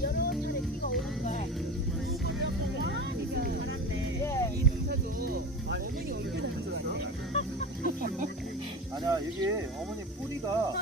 여러 차례 비가 오는 거야. 예. 아니야 이게 어머니 뿌리가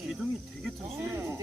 기둥이 되게 튼실해요.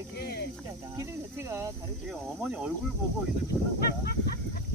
기둥 자체가 다르죠. 이게 어머니 얼굴 보고 이렇게 그런 거야.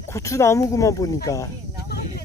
고추나무구만 보니까. 나무에는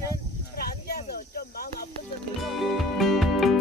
잘안 돼서 좀 마음 아팠었어요.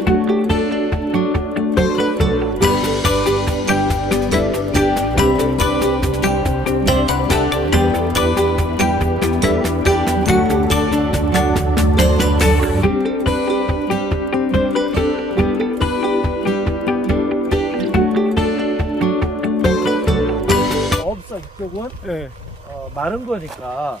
쪽은 예. 어, 마른 거니까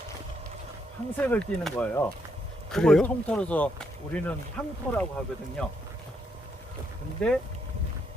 황색을 띠는 거예요. 그래요? 그걸 통틀어서 우리는 황토라고 하거든요. 근데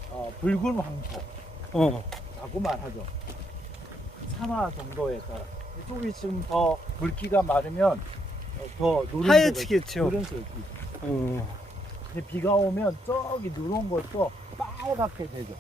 어, 붉은 황토라고 어. 말하죠. 산화 정도에 따라. 이쪽이 지금 더 물기가 마르면 어, 더 누런 하얘지겠죠. 누런색이. 어. 근데 비가 오면 저기 누런 것도 빨갛게 되죠.